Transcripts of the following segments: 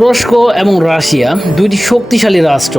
তুরস্ক এবং রাশিয়া দুইটি শক্তিশালী রাষ্ট্র,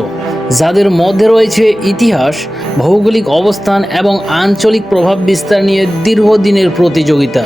যাদের মধ্যে রয়েছে ইতিহাস, ভৌগোলিক অবস্থান এবং আঞ্চলিক প্রভাব বিস্তার নিয়ে দীর্ঘদিনের প্রতিযোগিতা।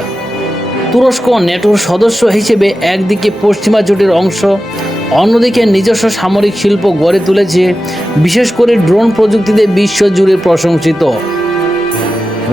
তুরস্ক নেটোর সদস্য হিসেবে একদিকে পশ্চিমা জোটের অংশ, অন্যদিকে নিজস্ব সামরিক শিল্প গড়ে তুলেছে, বিশেষ করে ড্রোন প্রযুক্তিতে বিশ্বজুড়ে প্রশংসিত।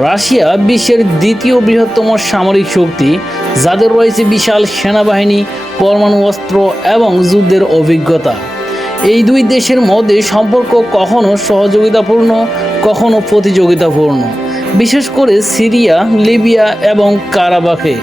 রাশিয়া বিশ্বের দ্বিতীয় বৃহত্তম সামরিক শক্তি যাদের রয়েছে বিশাল সেনাবাহিনী, পরমাণু অস্ত্র এবং যুদ্ধের অভিজ্ঞতা। এই দুই দেশের মধ্যে সম্পর্ক কখনো সহযোগিতাপূর্ণ, কখনো প্রতিযোগিতাপূর্ণ। বিশেষ করে সিরিয়া, লিবিয়া এবং কারাবাখে।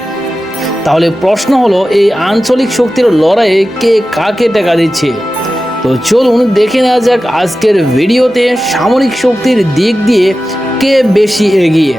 তাহলে প্রশ্ন হলো, এই আঞ্চলিক শক্তির লড়াইয়ে কে কাকে টেকা দিচ্ছে? তো চলুন দেখে নেওয়া যাক আজকের ভিডিওতে সামরিক শক্তির দিক দিয়ে কে বেশি এগিয়ে,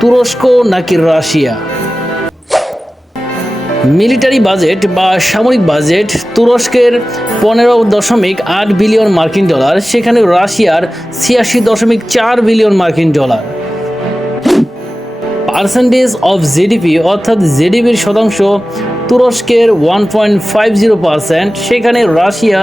তুরস্ক নাকি রাশিয়া? মিলিটারি বাজেট বা সামরিক বাজেট তুরস্কের পনেরো দশমিক আট বিলিয়ন মার্কিন ডলার, সেখানে রাশিয়ার ছিয়াশি দশমিক চার বিলিয়ন মার্কিন ডলার। পার্সেন্টেজ অফ জিডিপি, অর্থাৎ জিডিপির শতাংশ তুরস্কের one point five zero percent, সেখানে Russia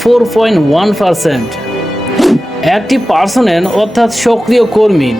four point one percent. একটি পার্সোনেল অর্থাৎ সক্রিয় কর্মী।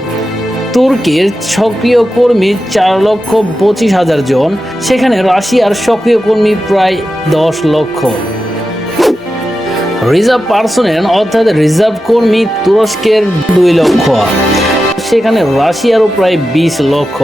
তুর্কির সক্রিয় কর্মী চার লক্ষ পঁচিশ হাজার জন, সেখানে রাশিয়ার সক্রিয় কর্মী প্রায় দশ লক্ষ। রিজার্ভ পার্সোনেল অর্থাৎ রিজার্ভ কর্মী তুরস্কের দুই লক্ষ, সেখানে রাশিয়ারও প্রায় বিশ লক্ষ।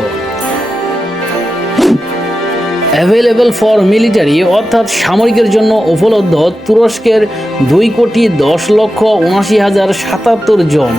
অ্যাভেলেবল ফর মিলিটারি অর্থাৎ সামরিকের জন্য উপলব্ধ তুরস্কের দুই কোটি দশ লক্ষ উনাশি হাজার সাতাত্তর জন।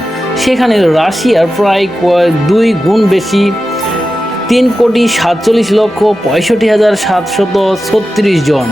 সেখানে রাশিয়ার প্রায় কয়- দুই গুণ বেশি, তিন কোটি সাতচল্লিশ লক্ষ পঁয়ষট্টি হাজার সাতশত ছত্রিশ জন।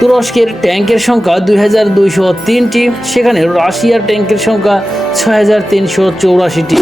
তুরস্কের ট্যাঙ্কের সংখ্যা দুই হাজার দুইশো তিনটি, সেখানে রাশিয়ার ট্যাঙ্কের সংখ্যা ছয় হাজার তিনশো চৌরাশিটি।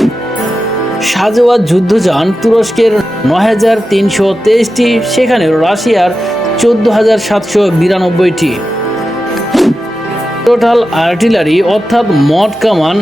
সাজোয়া যুদ্ধযান তুরস্কের নয় হাজার তিনশো তেইশটি, সেখানে রাশিয়ার চোদ্দ হাজার সাতশো বিরানব্বইটি। টোটাল আর্টিলারি অর্থাৎ মড কামান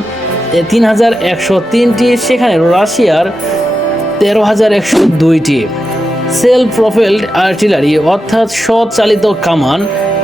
তিন হাজার একশো তিনটি, সেখানে রাশিয়ার তেরো হাজার একশো দুইটি। সেলফ প্রোফেলড আর্টিলারি অর্থাৎ স্বচালিত কামান,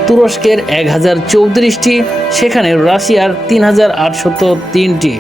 তুরস্কের এক হাজার চৌত্রিশটি, সেখানে রাশিয়ার তিন হাজার আটশত তিনটি।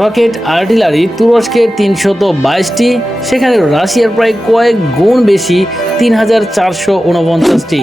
রকেট আর্টিলারি তুরস্কের তিনশত বাইশটি, সেখানে রাশিয়ার প্রায় কয়েক গুণ বেশি, তিন হাজার চারশো উনপঞ্চাশটি।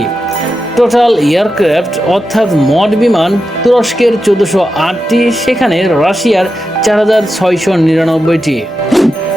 টোটাল এয়ারক্রাফট, অর্থাৎ মড বিমান, তুরস্কের চোদ্দোশো আটটি, সেখানে রাশিয়ার চার হাজার ছয়শো নিরানব্বইটি।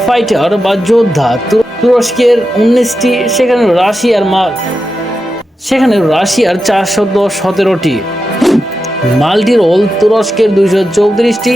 ফাইটার বা যোদ্ধা তুরস্কের উনিশটি, সেখানে রাশিয়ার মা সেখানে রাশিয়ার চারশত সতেরোটি। মাল্টিরোল তুরস্কের দুইশো চৌত্রিশটি,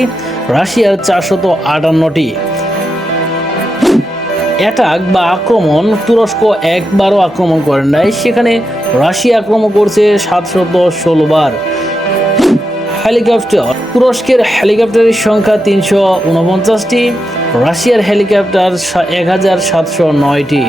রাশিয়ার চারশত আটান্নটি। অ্যাটাক বা আক্রমণ, তুরস্ক একবারও আক্রমণ করে নাই। সেখানে রাশিয়া আক্রমণ করছে সাতশত ষোলো বার। হেলিকপ্টার, তুরস্কের হেলিকপ্টারের সংখ্যা তিনশো উনপঞ্চাশটি, রাশিয়ার হেলিকপ্টার এক হাজার সাতশো নয়টি।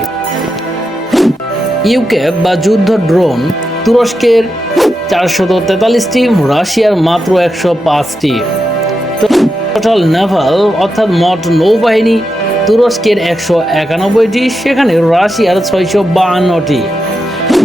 ইউক্যাপ বা যুদ্ধ ড্রোন, তুরস্কের চারশত তেতাল্লিশটি, রাশিয়ার মাত্র একশো পাঁচটি। টোটাল নেভাল অর্থাৎ মোট নৌবাহিনী তুরস্কের একশো একানব্বইটি, সেখানে রাশিয়ার ছয়শো বাহান্নটি।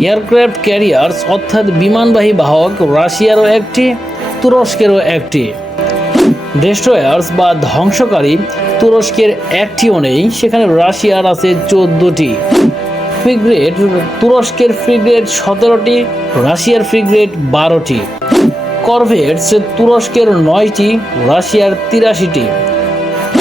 এয়ারক্রাফট ক্যারিয়ার্স, অর্থাৎ বিমানবাহী বাহক, রাশিয়ারও একটি, তুরস্কেরও একটি। ডেস্ট্রয়ার্স বা ধ্বংসকারী, তুরস্কের একটিও নেই, সেখানে রাশিয়ার আছে চোদ্দোটি। ফ্রিগ্রেড, তুরস্কের ফ্রিগ্রেড সতেরোটি, রাশিয়ার ফ্রিগ্রেড বারোটি। করভেটস, তুরস্কের নয়টি, রাশিয়ার তিরাশিটি।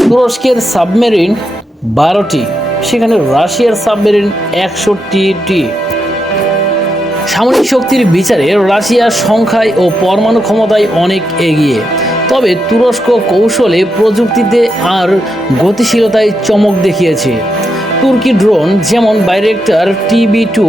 তুরস্কের সাবমেরিন বারোটি, সেখানে রাশিয়ার সাবমেরিন একষট্টিটি। সামরিক শক্তির বিচারে রাশিয়ার সংখ্যায় ও পরমাণু ক্ষমতায় অনেক এগিয়ে। তবে তুরস্ক কৌশলে প্রযুক্তিতে আর গতিশীলতায় চমক দেখিয়েছে। তুর্কি ড্রোন যেমন বাইরেক্টার টিবি টু,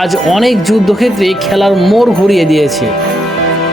আজ অনেক যুদ্ধক্ষেত্রে খেলার মোড় ঘুরিয়ে দিয়েছে।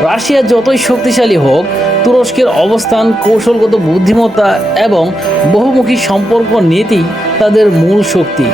রাশিয়া যতই শক্তিশালী হোক তুরস্কের অবস্থান, কৌশলগত বুদ্ধিমত্তা এবং বহুমুখী সম্পর্ক নীতি তাদের মূল শক্তি।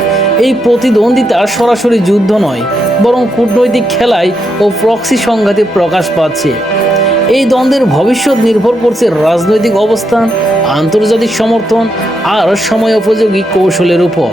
এই প্রতিদ্বন্দ্বিতা সরাসরি যুদ্ধ নয়, বরং কূটনৈতিক খেলায় ও প্রক্সি সংঘাতে প্রকাশ পাচ্ছে। এই দ্বন্দ্বের ভবিষ্যৎ নির্ভর করছে রাজনৈতিক অবস্থান, আন্তর্জাতিক সমর্থন আর সময় উপযোগী কৌশলের উপর।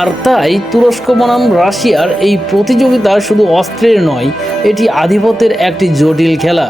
আর তাই তুরস্ক বনাম রাশিয়ার এই প্রতিযোগিতা শুধু অস্ত্রের নয়, এটি আধিপত্যের একটি জটিল খেলা।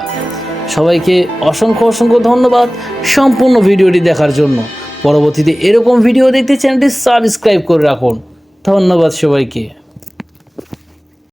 সবাইকে অসংখ্য অসংখ্য ধন্যবাদ সম্পূর্ণ ভিডিওটি দেখার জন্য। পরবর্তীতে এরকম ভিডিও দেখতে চ্যানেলটি সাবস্ক্রাইব করে রাখুন। ধন্যবাদ সবাইকে।